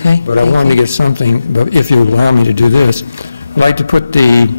Okay. But I wanted to get something, but if you allow me to do this, I'd like to put the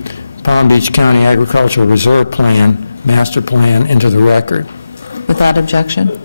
Palm Beach County Agricultural Reserve Plan, master plan, into the record. Without objection?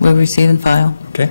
we'll receive and file. Okay?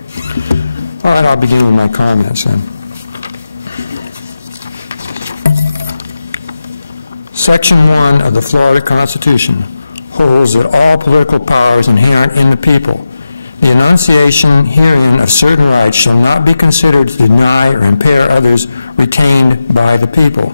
All right, I'll begin with my comments then. Section 1 of the Florida Constitution holds that all political power is inherent in the people. The enunciation herein of certain rights shall not be considered to deny or impair others retained by the people.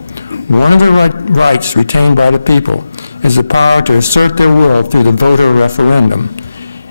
One of the right- rights retained by the people is the power to assert their will through the voter referendum.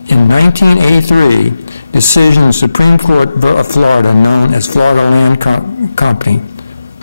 In 1983, decision of the Supreme Court of Florida, known as Florida Land Co- Company,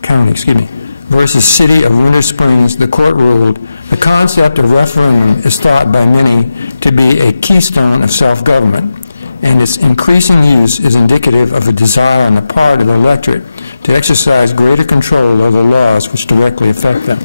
County, excuse me, versus City of Winter Springs, the court ruled the concept of referendum is thought by many to be a keystone of self-government, and its increasing use is indicative of a desire on the part of the electorate to exercise greater control over laws which directly affect them.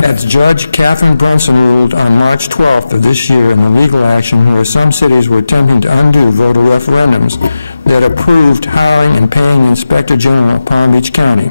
As Judge Catherine Brunson ruled on March 12th of this year in a legal action where some cities were attempting to undo voter referendums that approved hiring and paying the Inspector General of Palm Beach County.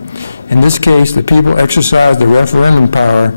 In this case, the people exercised the referendum power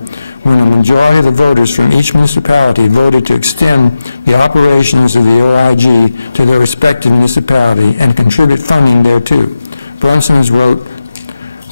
when a majority of the voters from each municipality voted to extend the operations of the OIG to their respective municipality and contribute funding thereto. Brunson wrote,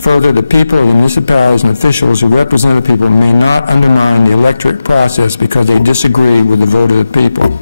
Further, the people of the municipalities and officials who represent the people may not undermine the electorate process because they disagree with the vote of the people.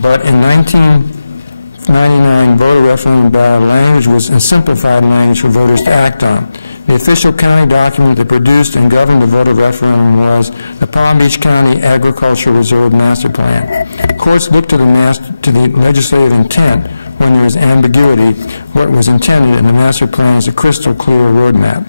But in 1999 voter referendum ballot language was a simplified language for voters to act on. The official county document that produced and governed the voter referendum was the Palm Beach County Agricultural Reserve Master Plan. Courts looked to the, master, to the legislative intent when there is ambiguity, what was intended in the master plan is a crystal clear roadmap.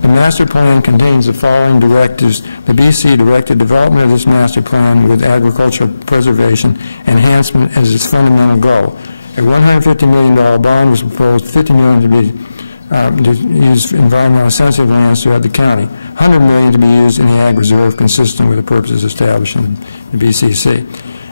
The master plan contains the following directives. The BC directed development of this master plan with agricultural preservation enhancement as its fundamental goal. A $150 million bond was proposed, 50 million to be uh, to use environmental sensitive lands throughout the county, 100 million to be used in the ag reserve consistent with the purposes established in the BCC.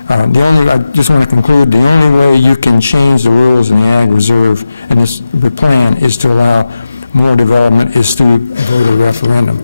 Uh, the only, I just want to conclude, the only way you can change the rules in the ag reserve and this the plan is to allow more development is through voter referendum.